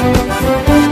Música